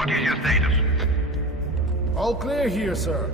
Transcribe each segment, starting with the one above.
What is your status? All clear here, sir.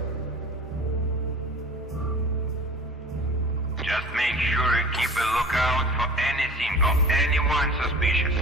Just make sure you keep a lookout for anything or anyone suspicious.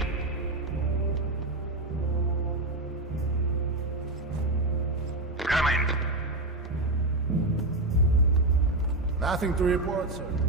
Come in. Nothing to report, sir.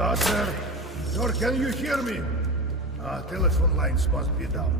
Da, sir. Can you hear me? Ah, telephone lines must be down.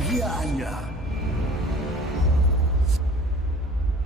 I am here, Anya.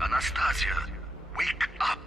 Anastasia, wake up.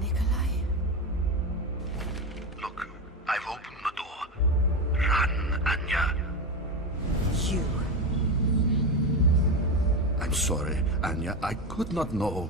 Nikolai? Look, I've opened the door. Run, Anya. You. I'm sorry, Anya. I could not know.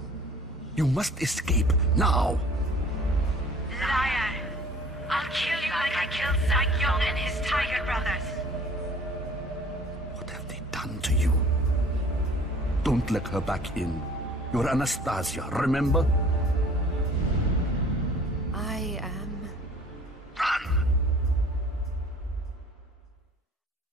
You must escape now. Liar! I'll kill you like I killed Zhang Yong and his tiger brothers. Let her back in. You're Anastasia, remember?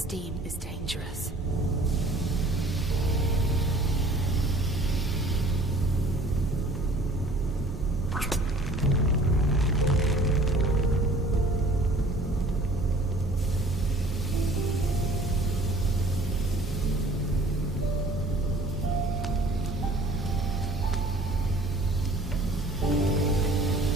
Steam is dangerous.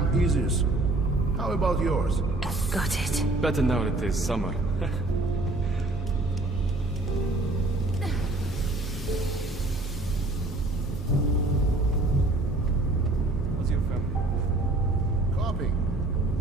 Become easier. How about yours? Got it. Better now that it is summer. How's your family? Copying.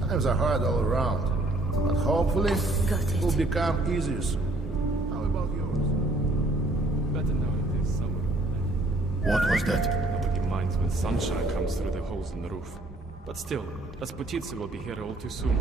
Times are hard all around. But hopefully, Got it will become easier soon. How about yours? Better now that it is summer. What was that? Nobody minds when sunshine comes through the holes in the roof. But still, Rasputitsa will be here all too soon.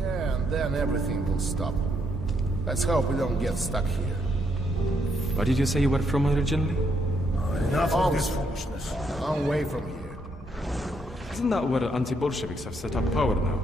Yeah, and then everything will stop. Let's hope we don't get stuck here. Where did you say you were from originally? Enough of this oh. foolishness. A long way from here. Isn't that where anti-Bolsheviks have set up power now?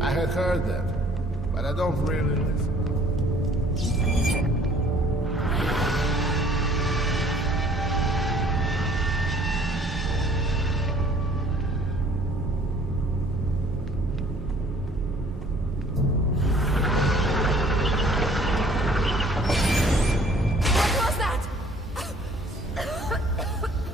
I had heard that, but I don't really listen.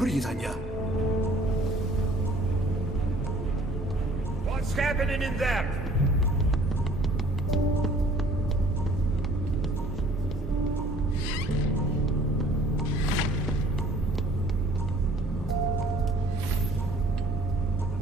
Breathe, What's happening in there?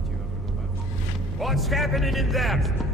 You? What's happening in there?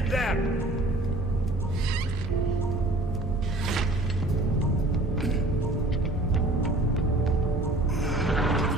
Happening in there?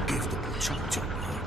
Give the child your word.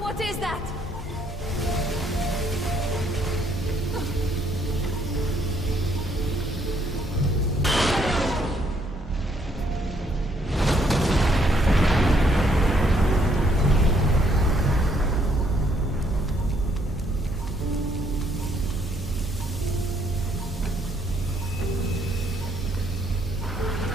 What is that?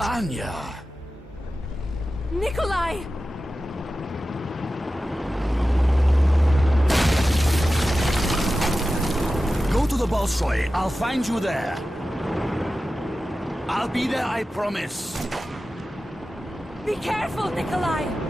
Anya! Nikolai! Go to the Bolshoi. I'll find you there. I'll be there, I promise. Be careful, Nikolai!